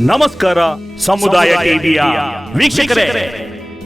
ನಮಸ್ಕಾರ ಸಮುದಾಯ ಟಿವಿಯ ವೀಕ್ಷಕರೇ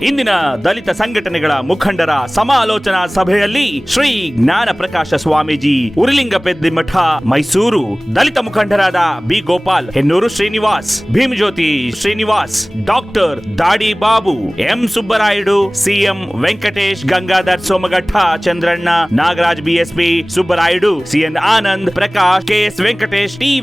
ಇಂದಿನ ದಲಿತ ಸಂಘಟನೆಗಳ ಮುಖಂಡರ ಸಮಾಲೋಚನಾ ಸಭೆಯಲ್ಲಿ ಶ್ರೀ ಜ್ಞಾನ ಪ್ರಕಾಶ ಸ್ವಾಮೀಜಿ ಉರಿಲಿಂಗ ಮಠ, ಮೈಸೂರು. ದಲಿತ ಮುಖಂಡರಾದ B Gopal Hennuru Srinivas, Bhimajyothi Srinivas, doctor Dadi Babu, M Subbarayudu, CM Venkatesh, Gangadhar Somagatta, Chandranna, Nagaraj BSP, Subbarayudu, CN Anand, Prakash, KS Venkatesh, T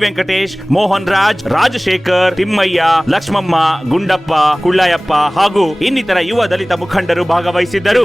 Venkatesh, Mohan Raj, Rajashekar, Thimmaiah, Lakshmamma, Gundappa Kullayappa ಹಾಗೂ ಇನ್ನಿತರ ಯುವ ದಲಿತ ಮುಖಂಡರು ಭಾಗವಹಿಸಿದ್ದರು.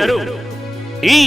ಈ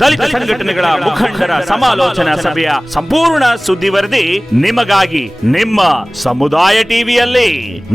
ದಲಿತ ಸಂಘಟನೆಗಳ ಮುಖಂಡರ ಸಮಾಲೋಚನಾ ಸಭೆಯ ಸಂಪೂರ್ಣ ಸುದ್ದಿ ವರದಿ ನಿಮಗಾಗಿ ನಿಮ್ಮ ಸಮುದಾಯ ಟಿವಿಯಲ್ಲಿ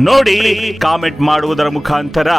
ನೋಡಿ ಕಾಮೆಂಟ್ ಮಾಡುವುದರ ಮುಖಾಂತರ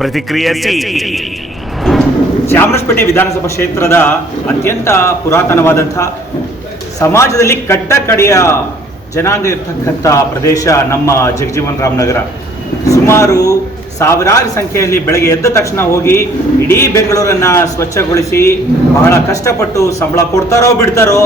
ಪ್ರತಿಕ್ರಿಯಿಸಿ. ಚಾಮರಾಜಪೇಟೆ ವಿಧಾನಸಭಾ ಕ್ಷೇತ್ರದ ಅತ್ಯಂತ ಪುರಾತನವಾದಂಥ ಸಮಾಜದಲ್ಲಿ ಕಟ್ಟ ಕಡೆಯ ಜನಾಂಗ ಇರ್ತಕ್ಕಂಥ ಪ್ರದೇಶ ನಮ್ಮ ಜಗಜೀವನ್ ರಾಮ್ ನಗರ. ಸುಮಾರು ಸಾವಿರಾರು ಸಂಖ್ಯೆಯಲ್ಲಿ ಬೆಳಗ್ಗೆ ಎದ್ದ ತಕ್ಷಣ ಹೋಗಿ ಇಡೀ ಬೆಂಗಳೂರನ್ನ ಸ್ವಚ್ಛಗೊಳಿಸಿ ಬಹಳ ಕಷ್ಟಪಟ್ಟು ಸಂಬಳ ಕೊಡ್ತಾರೋ ಬಿಡ್ತಾರೋ,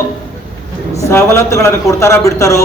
ಸವಲತ್ತುಗಳನ್ನು ಕೊಡ್ತಾರೋ ಬಿಡ್ತಾರೋ,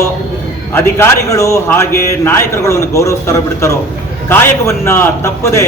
ಅಧಿಕಾರಿಗಳು ಹಾಗೆ ನಾಯಕರುಗಳನ್ನು ಗೌರವಿಸ್ತಾರೋ ಬಿಡ್ತಾರೋ ಕಾಯಕವನ್ನ ತಪ್ಪದೆ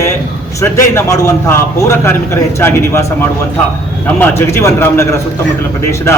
ಶ್ರದ್ಧೆಯಿಂದ ಮಾಡುವಂತಹ ಪೌರ ಕಾರ್ಮಿಕರು ಹೆಚ್ಚಾಗಿ ನಿವಾಸ ಮಾಡುವಂತಹ ನಮ್ಮ ಜಗಜೀವನ್ ರಾಮ್ ನಗರ ಸುತ್ತಮುತ್ತಲ ಪ್ರದೇಶದ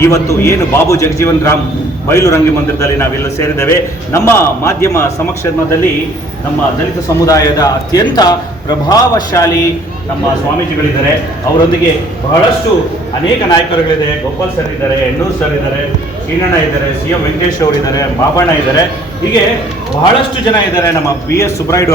ಇವತ್ತು ಏನು ಬಾಬು ಜಗಜೀವನ್ ರಾಮ್ ಬಯಲು ರಂಗಿ ಮಂದಿರದಲ್ಲಿ ನಾವೆಲ್ಲ ಸೇರಿದ್ದೇವೆ. ನಮ್ಮ ಮಾಧ್ಯಮ ಸಮಕ್ಷಮದಲ್ಲಿ ನಮ್ಮ ದಲಿತ ಸಮುದಾಯದ ಅತ್ಯಂತ ಪ್ರಭಾವಶಾಲಿ ನಮ್ಮ ಸ್ವಾಮೀಜಿಗಳಿದ್ದಾರೆ. ಅವರೊಂದಿಗೆ ಬಹಳಷ್ಟು ಅನೇಕ ನಾಯಕರುಗಳಿದೆ. ಗೋಪಾಲ್ ಸರ್ ಇದ್ದಾರೆ ಹೆಣ್ಣೂರು ಸರ್ ಇದ್ದಾರೆ ಶ್ರೀನಣ್ಣ ಇದ್ದಾರೆ, ಸಿ ಎಂ ವೆಂಕಟೇಶ್ ಅವರು ಇದ್ದಾರೆ ಬಾಬಣ್ಣ ಇದ್ದಾರೆ. ಹೀಗೆ ಬಹಳಷ್ಟು ಜನ ಇದ್ದಾರೆ ನಮ್ಮ ಬಿ ಎಸ್ ಸುಬ್ರಾಯ್ಡು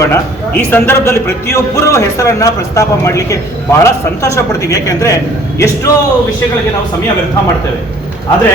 ಈ ಸಂದರ್ಭದಲ್ಲಿ ಪ್ರತಿಯೊಬ್ಬರು ಹೆಸರನ್ನ ಪ್ರಸ್ತಾಪ ಮಾಡಲಿಕ್ಕೆ ಬಹಳ ಸಂತೋಷ ಪಡ್ತೀವಿ. ಯಾಕೆಂದ್ರೆ ಎಷ್ಟೋ ವಿಷಯಗಳಿಗೆ ನಾವು ಸಮಯ ವ್ಯರ್ಥ ಮಾಡ್ತೇವೆ. ಆದರೆ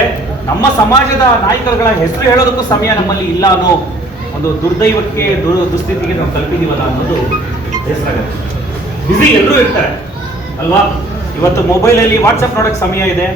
ನಮ್ಮ ಸಮಾಜದ ನಾಯಕರುಗಳ ಹೆಸರು ಹೇಳೋದಕ್ಕೂ ಸಮಯ ನಮ್ಮಲ್ಲಿ ಇಲ್ಲ ಅನ್ನೋ ಒಂದು ದುರ್ದೈವಕ್ಕೆ ದುರ್, ದುಸ್ಥಿತಿಗೆ ನಾವು ತಲುಪಿದೀವಲ್ಲ ಅನ್ನೋದು ಹೆಸರಾಗುತ್ತೆ ಬಿಸಿ ಎಲ್ಲರೂ ಇರ್ತಾರೆ. ಅಲ್ವಾ? ಇವತ್ತು ಮೊಬೈಲಲ್ಲಿ ವಾಟ್ಸಪ್ ನೋಡೋಕೆ ಸಮಯ ಇದೆ.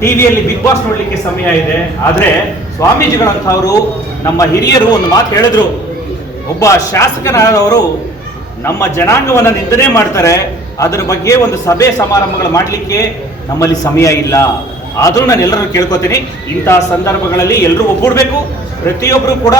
ಟಿವಿಯಲ್ಲಿ ಬಿಗ್ ಬಾಸ್ ನೋಡ್ಲಿಕ್ಕೆ ಸಮಯ ಇದೆ. ಆದರೆ ಸ್ವಾಮೀಜಿಗಳಂಥವರು ನಮ್ಮ ಹಿರಿಯರು ಒಂದು ಮಾತು ಹೇಳಿದ್ರು. ಒಬ್ಬ ಶಾಸಕನಾದವರು ನಮ್ಮ ಜನಾಂಗವನ್ನು ನಿಂದನೆ ಮಾಡ್ತಾರೆ. ಅದರ ಬಗ್ಗೆ ಒಂದು ಸಭೆ ಸಮಾರಂಭಗಳು ಮಾಡಲಿಕ್ಕೆ ನಮ್ಮಲ್ಲಿ ಸಮಯ ಇಲ್ಲ. ಆದರೂ ನಾನು ಎಲ್ಲರೂ ಕೇಳ್ಕೊತೀನಿ. ಇಂತಹ ಸಂದರ್ಭಗಳಲ್ಲಿ ಎಲ್ಲರೂ ಒಗ್ಗೂಡ್ಬೇಕು. ಪ್ರತಿಯೊಬ್ಬರು ಕೂಡ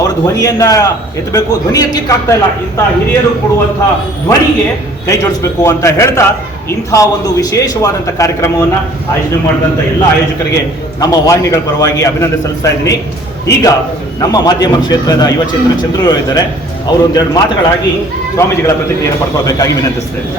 ಅವರ ಧ್ವನಿಯನ್ನ ಎತ್ತಬೇಕು. ಧ್ವನಿ ಎತ್ತಲಿಕ್ಕೆ ಆಗ್ತಾ ಇಲ್ಲ. ಇಂಥ ಹಿರಿಯರು ಕೊಡುವಂತಹ ಧ್ವನಿಗೆ ಕೈ ಜೋಡಿಸ್ಬೇಕು ಅಂತ ಹೇಳ್ತಾ ಇಂಥ ಒಂದು ವಿಶೇಷವಾದಂಥ ಕಾರ್ಯಕ್ರಮವನ್ನು ಆಯೋಜನೆ ಮಾಡಿದಂಥ ಎಲ್ಲ ಆಯೋಜಕರಿಗೆ ನಮ್ಮ ವಾಹಿನಿಗಳ ಪರವಾಗಿ ಅಭಿನಂದನೆ ಸಲ್ಲಿಸ್ತಾ ಇದ್ದೀನಿ. ಈಗ ನಮ್ಮ ಮಾಧ್ಯಮ ಕ್ಷೇತ್ರದ ಯುವ ಚಂದ್ರ ಚಂದ್ರು ಇದ್ದಾರೆ. ಅವರು ಒಂದೆರಡು ಮಾತುಗಳಾಗಿ ಸ್ವಾಮೀಜಿಗಳ ಪ್ರತಿಕ್ರಿಯೆಯನ್ನು ಪಡ್ಕೊಳ್ಬೇಕಾಗಿ ವಿನಂತಿಸ್ತೇನೆ.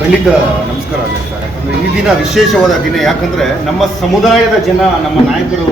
ಖಂಡಿತ ನಮಸ್ಕಾರ ಸರ್ ಯಾಕಂದ್ರೆ ಈ ದಿನ ವಿಶೇಷವಾದ ದಿನ. ಯಾಕಂದ್ರೆ ನಮ್ಮ ಸಮುದಾಯದ ಜನ, ನಮ್ಮ ನಾಯಕರು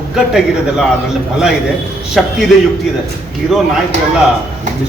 ಒಗ್ಗಟ್ಟಾಗಿರೋದೆಲ್ಲ ಅದರಲ್ಲಿ ಬಲ ಇದೆ, ಶಕ್ತಿ ಇದೆ, ಯುಕ್ತಿ ಇದೆ. ಇರೋ ನಾಯಕರೆಲ್ಲ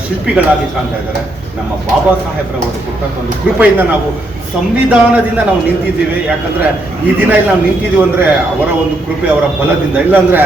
ಶಿಲ್ಪಿಗಳಾಗಿ ಕಾಣ್ತಾ ಇದ್ದಾರೆ. ನಮ್ಮ ಬಾಬಾ ಸಾಹೇಬ್ರವರು ಕೊಟ್ಟಂತ ಒಂದು ಕೃಪೆಯಿಂದ ನಾವು ಸಂವಿಧಾನದಿಂದ ನಾವು ನಿಂತಿದ್ದೀವಿ. ಯಾಕಂದ್ರೆ ಈ ದಿನ ಇಲ್ಲಿ ನಾವು ನಿಂತಿದ್ದೀವಿ ಅಂದ್ರೆ ಅವರ ಒಂದು ಕೃಪೆ, ಅವರ ಬಲದಿಂದ. ಇಲ್ಲಾಂದ್ರೆ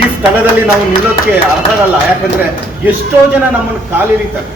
ಈ ಸ್ಥಳದಲ್ಲಿ ನಾವು ನಿಲ್ಲೋಕ್ಕೆ ಅರ್ಹರಲ್ಲ ಯಾಕಂದ್ರೆ ಎಷ್ಟೋ ಜನ ನಮ್ಮನ್ನು ಕಾಲಿರಿತಾರೆ.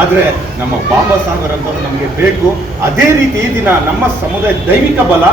ಆದರೆ ನಮ್ಮ ಬಾಬಾ ಸಾಹೇಬರ ಅಂತವ್ರು ನಮಗೆ ಬೇಕು. ಅದೇ ರೀತಿ ಈ ದಿನ ನಮ್ಮ ಸಮುದಾಯ ದೈವಿಕ ಬಲ,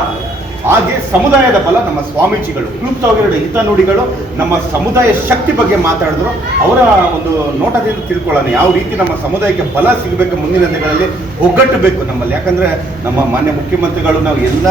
ಹಾಗೆ ಸಮುದಾಯದ ಬಲ ನಮ್ಮ ಸ್ವಾಮೀಜಿಗಳು ಕ್ಲುಪ್ತವಾಗಿರೋ ಹಿತನುಡಿಗಳು ನಮ್ಮ ಸಮುದಾಯ ಶಕ್ತಿ ಬಗ್ಗೆ ಮಾತಾಡಿದ್ರು. ಅವರ ಒಂದು ನೋಟದಿಂದ ತಿಳ್ಕೊಳ್ಳೋಣ, ಯಾವ ರೀತಿ ನಮ್ಮ ಸಮುದಾಯಕ್ಕೆ ಬಲ ಸಿಗಬೇಕು ಮುಂದಿನ ದಿನಗಳಲ್ಲಿ ಒಗ್ಗಟ್ಟು ಬೇಕು ನಮ್ಮಲ್ಲಿ. ಯಾಕಂದರೆ ನಮ್ಮ ಮಾನ್ಯ ಮುಖ್ಯಮಂತ್ರಿಗಳು ನಾವು ಎಲ್ಲ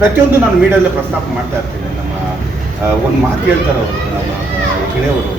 ಪ್ರತಿಯೊಂದು ನಾನು ಮೀಡಿಯಾದಲ್ಲಿ ಪ್ರಸ್ತಾಪ ಮಾಡ್ತಾ ಇರ್ತೀನಿ. ನಮ್ಮ ಒಂದು ಮಾತು ಹೇಳ್ತಾರೆ ಅವರು, ನಮ್ಮ ಗೆಳೆಯವರು.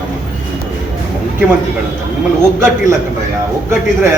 ನಮ್ಮ ನಮ್ಮ ಮುಖ್ಯಮಂತ್ರಿಗಳು ಅಂತ. ನಿಮ್ಮಲ್ಲಿ ಒಗ್ಗಟ್ಟಿಲ್ಲ ಕಣ್ರಯ್ಯ. ಒಗ್ಗಟ್ಟಿದ್ರೆ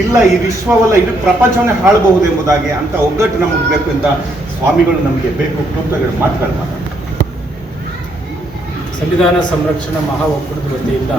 ಇಲ್ಲ, ಈ ವಿಶ್ವವಲ್ಲ ಇಡೀ ಪ್ರಪಂಚವನ್ನೇ ಹಾಳಬಹುದು ಎಂಬುದಾಗಿ ಅಂತ ಒಗ್ಗಟ್ಟು ನಮಗೆ ಬೇಕು ಅಂತ ಸ್ವಾಮಿಗಳು ನಮಗೆ ಬೇಕು ಕ್ಲುಪ್ತಗಳು ಮಾತುಗಳು ಸಂವಿಧಾನ ಸಂರಕ್ಷಣಾ ಮಹಾ ಒಕ್ಕೂಟದ ವತಿಯಿಂದ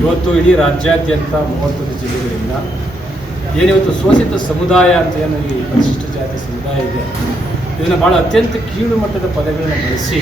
ಇವತ್ತು ಇಡೀ ರಾಜ್ಯಾದ್ಯಂತ ಮೂವತ್ತೊಂದು ಜಿಲ್ಲೆಗಳಿಂದ ಏನಿವತ್ತು ಶೋಷಿತ ಸಮುದಾಯ ಅಂತ ಏನು ಈ ಪರಿಶಿಷ್ಟ ಜಾತಿ ಸಮುದಾಯ ಇದೆ, ಇದನ್ನು ಭಾಳ ಅತ್ಯಂತ ಕೀಳು ಮಟ್ಟದ ಪದಗಳನ್ನು ಬಳಸಿ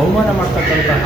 ಅವಮಾನ ಮಾಡ್ತಕ್ಕಂತಹ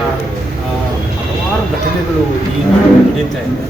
ಹಲವಾರು ಘಟನೆಗಳು ಈ ನಡೀತಾ ಇದೆ.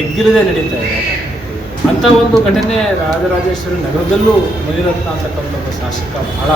ಎಗ್ಗಿರದೆ ನಡೀತಾ ಇದೆ. ಅಂಥ ಒಂದು ಘಟನೆ ರಾಜರಾಜೇಶ್ವರಿ ನಗರದಲ್ಲೂ ಮುನಿರತ್ನ ಅಂತಕ್ಕಂಥ ಒಬ್ಬ ಶಾಸಕ ಬಹಳ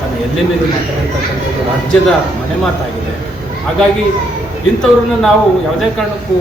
ತನ್ನ ಎಲ್ಲೆ ಮೇಲೆ ಮಾತಾಡಿರ್ತಕ್ಕಂಥದ್ದು ರಾಜ್ಯದ ಮನೆ ಮಾತಾಗಿದೆ. ಹಾಗಾಗಿ ಇಂಥವ್ರನ್ನ ನಾವು ಯಾವುದೇ ಕಾರಣಕ್ಕೂ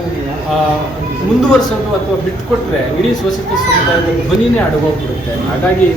ಮುಂದುವರಿಸೋದು ಅಥವಾ ಬಿಟ್ಟುಕೊಟ್ರೆ ಇಡೀ ಸ್ವಸಿತ ಸಮುದಾಯದ ಧ್ವನಿನೇ ಅಡಗೋಗ್ಬಿಡುತ್ತೆ. ಹಾಗಾಗಿ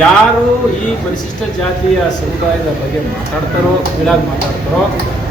ಯಾರು ಈ ಪರಿಶಿಷ್ಟ ಜಾತಿಯ ಸಮುದಾಯದ ಬಗ್ಗೆ ಮಾತಾಡ್ತಾರೋ ಕೀಳಾಗಿ ಮಾತಾಡ್ತಾರೋ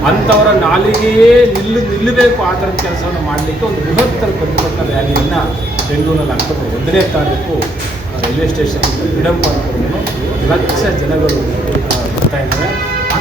ಅಂಥವರ ನಾಲಿಗೆಯೇ ನಿಲ್ಲು ನಿಲ್ಲಬೇಕು ಆ ಥರದ ಕೆಲಸವನ್ನು ಮಾಡಲಿಕ್ಕೆ ಒಂದು ಬೃಹತ್ತರ ಪ್ರತಿಭಟನಾ ರ್ಯಾಲಿಯನ್ನು ಬೆಂಗಳೂರಿನಲ್ಲಿ ಅಕ್ಟೋಬರ್ ಒಂದನೇ ತಾರೀಕು ಆ, ರೈಲ್ವೆ ಸ್ಟೇಷನ್ ವಿಡಂಬ ಲಕ್ಷ ಜನಗಳು ಬರ್ತಾ ಇದ್ದಾರೆ.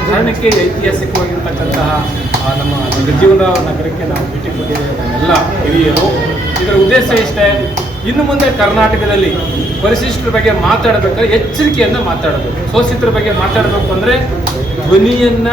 ಕಾರಣಕ್ಕೆ ಐತಿಹಾಸಿಕವಾಗಿರ್ತಕ್ಕಂತಹ ಆ, ನಮ್ಮ ಜೀವನ ನಗರಕ್ಕೆ ನಾವು ಭೇಟಿ ಕೊಟ್ಟಿದ್ದೇವೆ ನಮ್ಮೆಲ್ಲ ಹಿರಿಯರು. ಇದರ ಉದ್ದೇಶ ಇಷ್ಟೇ ಇನ್ನು ಮುಂದೆ ಕರ್ನಾಟಕದಲ್ಲಿ ಪರಿಶಿಷ್ಟರ ಬಗ್ಗೆ ಮಾತಾಡಬೇಕಾದ್ರೆ ಎಚ್ಚರಿಕೆಯನ್ನು ಮಾತಾಡಬೇಕು. ಶೋಷಿತರ ಬಗ್ಗೆ ಮಾತಾಡಬೇಕು ಅಂದರೆ ಧ್ವನಿಯನ್ನ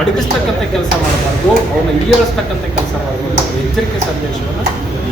ಅಡಗಿಸ್ತಕ್ಕಂಥ ಕೆಲಸ ಮಾಡಬಾರ್ದು ಅವನ್ನ ಈಯರಿಸ್ತಕ್ಕಂಥ ಕೆಲಸ ಮಾಡಬಾರ್ದು ಎಚ್ಚರಿಕೆ ಸಂದೇಶವನ್ನು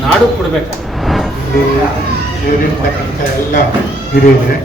ನಾಡು ಕೊಡಬೇಕು. ಎಲ್ಲ ಹಿರಿಯರೆ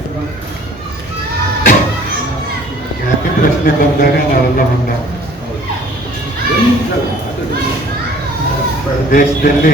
ಯಾಕೆ ಪ್ರಶ್ನೆ ಬಂದಾಗ ನಾವೆಲ್ಲ ಮುಂದೆ ದೇಶದಲ್ಲಿ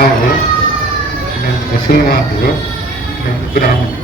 ನಾವು ನಮ್ಮ ಮುಸಲ್ಮಾನರು ನಮ್ಮ ಬ್ರಾಹ್ಮಣರು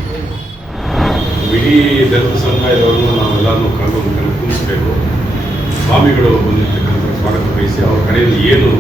ಇಡೀ ದಲಿತ ಸಮುದಾಯದವರು ನಾವೆಲ್ಲರೂ ಕಲ್ಲು ಕುಂದಿಸಬೇಕು ಸ್ವಾಮಿಗಳು ಬಂದಿರತಕ್ಕಂಥ ಸ್ವಾಗತ ವಹಿಸಿ ಅವ್ರ ಕಡೆಯಿಂದ ಏನು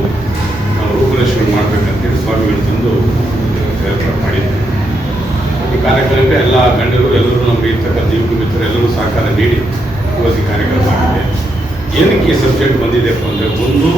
ನಾವು ರೂಪುರೇಷಣೆ ಮಾಡಬೇಕಂತೇಳಿ ಸ್ವಾಮಿಗಳು ತಂದು ಏರ್ಪಾಡು ಮಾಡಿದ್ವಿ. ಈ ಕಾರ್ಯಕ್ರಮಕ್ಕೆ ಎಲ್ಲ ಗಣ್ಯರು, ಎಲ್ಲರೂ ನಮಗೆ ಇರ್ತಕ್ಕಂಥ ಯುವಕ ಮಿತ್ರರು ಎಲ್ಲರೂ ಸಹಕಾರ ನೀಡಿ ಇವತ್ತು ಕಾರ್ಯಕ್ರಮ ಆಗಿದೆ. ಏನಕ್ಕೆ ಈ ಸಬ್ಜೆಕ್ಟ್ ಬಂದಿದೆಪ್ಪ ಅಂದರೆ ಒಂದು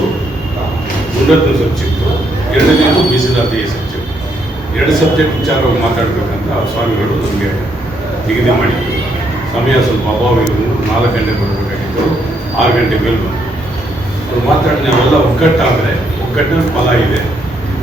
ಉನ್ನತ ಸಬ್ಜೆಕ್ಟು ಎರಡನೇದು ಮೀಸಲಾತಿ ಸಬ್ಜೆಕ್ಟ್ ಎರಡು ಸಬ್ಜೆಕ್ಟ್ ವಿಚಾರವಾಗಿ ಮಾತಾಡಬೇಕಂತ ಸ್ವಾಮಿಗಳು ನಮಗೆ ನಿಗದಿ ಮಾಡಿದ್ದರು ಸಮಯ ಸ್ವಲ್ಪ ಅಭಾವ ಇದ್ದು ನಾಲ್ಕು ಗಂಟೆ ಬರಬೇಕಾಗಿತ್ತು. ಆರು ಗಂಟೆ ಮೇಲೆ ಬಂದರು ಅವ್ರು ಮಾತಾಡಿ ನಾವೆಲ್ಲ ಒಗ್ಗಟ್ಟಾದರೆ, ಒಗ್ಗಟ್ಟಿನ ಫಲ ಇದೆ.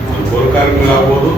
ಅದು ಪೌರಕಾರ್ಮಿಗಳಾಗ್ಬೋದು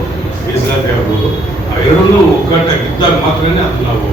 ಮೀಸಲಾತಿ ಆಗ್ಬೋದು. ಅವೆರಡನ್ನೂ ಒಗ್ಗಟ್ಟಾಗಿದ್ದಾಗ ಮಾತ್ರನೇ ಅದು ನಾವು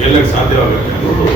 ಗೆಲ್ಲಕ್ಕೆ ಸಾಧ್ಯವಾಗಬೇಕು ಅನ್ನೋದು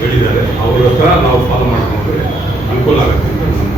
ಹೇಳಿದ್ದಾರೆ. ಅವ್ರ ಹತ್ರ ನಾವು ಫಾಲೋ ಮಾಡ್ಕೊಂಡ್ರೆ ಅನುಕೂಲ ಆಗುತ್ತೆ ಅಂತ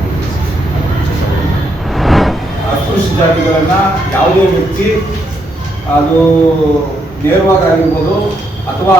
ಅಸ್ಪೃಶ್ಯ ಜಾತಿಗಳನ್ನು ಯಾವುದೇ ವ್ಯಕ್ತಿ ಅದು ನೇರವಾಗಿ ಆಗಿರ್ಬೋದು ಅಥವಾ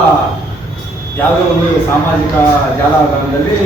ಯಾವುದೇ ಒಂದು ಸಾಮಾಜಿಕ ಜಾಲತಾಣದಲ್ಲಿ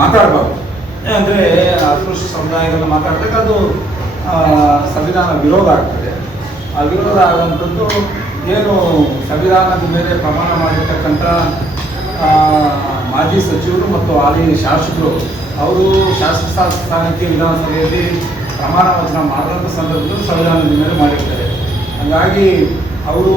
ಮಾತಾಡಬಾರ್ದು. ಅಂದರೆ ಅಸ್ಪೃಶ್ಯ ಸಮುದಾಯಗಳನ್ನು ಮಾತಾಡಿದಾಗ ಅದು ಸಂವಿಧಾನ ವಿರೋಧ ಆಗ್ತದೆ. ಆ ವಿರೋಧ ಆಗುವಂಥದ್ದು ಏನು ಸಂವಿಧಾನದ ಮೇಲೆ ಪ್ರಮಾಣ ಮಾಡಿರ್ತಕ್ಕಂಥ ಮಾಜಿ ಸಚಿವರು ಮತ್ತು ಹಾಲಿ ಶಾಸಕರು, ಅವರು ಶಾಸಕ ಸ್ಥಾನಕ್ಕೆ ವಿಧಾನಸಭೆಯಲ್ಲಿ ಪ್ರಮಾಣ ವಚನ ಮಾಡುವಂಥ ಸಂದರ್ಭದಲ್ಲಿ ಸಂವಿಧಾನದ ಮೇಲೆ ಮಾಡಿರ್ತಾರೆ. ಹಾಗಾಗಿ ಅವರು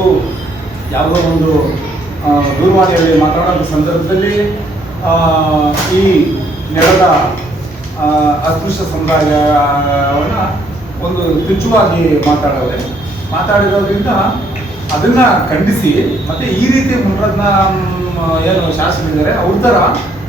ಯಾವುದೋ ಒಂದು ದೂರವಾಣಿಯಲ್ಲಿ ಮಾತಾಡೋ ಸಂದರ್ಭದಲ್ಲಿ ಈ ನೆಲದ ಅಸ್ಪೃಶ್ಯ ಸಮುದಾಯವನ್ನು ಒಂದು ತುಚ್ಛವಾಗಿ ಮಾತಾಡೋದೆ ಮಾತಾಡಿರೋದ್ರಿಂದ ಅದನ್ನು ಖಂಡಿಸಿ ಮತ್ತು ಈ ರೀತಿ ಮುನ್ರತ್ನ ಏನು ಏನು ಶಾಸಕರಿದ್ದಾರೆ ಅವ್ರ ಥರ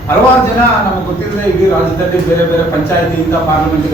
ಹಲವಾರು ಜನ ನಮಗೆ ಗೊತ್ತಿರದೆ ಇಡೀ ರಾಜ್ಯದಲ್ಲಿ ಬೇರೆ ಬೇರೆ ಪಂಚಾಯತಿಯಿಂದ ಪಾರ್ಲಿಮೆಂಟ್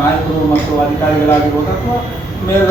ನಾಯಕರು ಮತ್ತು ಅಧಿಕಾರಿಗಳಾಗಿರ್ಬೋದು ಅಥವಾ ಮೇಲ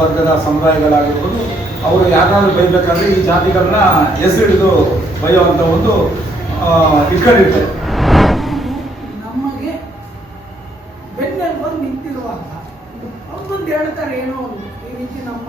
ವರ್ಗದ ಸಮುದಾಯಗಳಾಗಿರ್ಬೋದು, ಅವರು ಯಾರಾದರೂ ಬೈಬೇಕಾದ್ರೆ ಈ ಜಾತಿಗಳನ್ನ ಹೆಸರಿಡಿದು ಬೈಯುವಂಥ ಒಂದು ಇಟ್ಕೊಂಡಿರ್ತಾರೆ ನಮಗೆ ಬೆನ್ನಲ್ಲಿ ಬಂದು ನಿಂತಿರುವಾಗ ಅವ್ರೊಂದು ಹೇಳ್ತಾರೆ ಏನೋ ಒಂದು, ಈ ರೀತಿ ನಮ್ಮ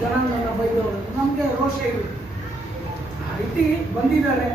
ಜನಾಂಗನ ಬೈದವರು, ನಮಗೆ ರೋಷ ಇರುತ್ತೆ. ಆ ರೀತಿ ಬಂದಿದ್ದಾರೆ.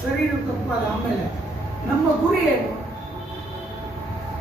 ಸರಿ ತಪ್ಪಲ್ಲ ಆಮೇಲೆ ನಮ್ಮ ಗುರಿ ಏನು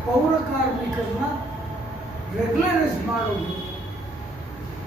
ಪೌರ ಕಾರ್ಮಿಕರನ್ನ ರೆಗ್ಯುಲರೈಸ್ ಮಾಡೋದು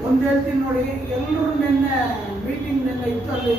ಒಂದು ಹೇಳ್ತೀನಿ ನೋಡಿ, ಎಲ್ಲರೂ ನಿನ್ನೆ ಮೀಟಿಂಗ್ ನಿನ್ನೆ ಇತ್ತು ಅಲ್ಲಿ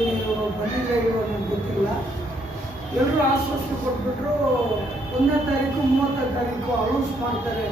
ಬಂದಿದ್ದಾಗಿರೋ ಇಲ್ವೋ ನನಗೆ ಗೊತ್ತಿಲ್ಲ. ಎಲ್ಲರೂ ಆಶ್ವಾಸನೆ ಕೊಟ್ಬಿಟ್ರು, ಒಂದನೇ ತಾರೀಕು, ಮೂವತ್ತನೇ ತಾರೀಕು ಅನೌನ್ಸ್ ಮಾಡ್ತಾರೆ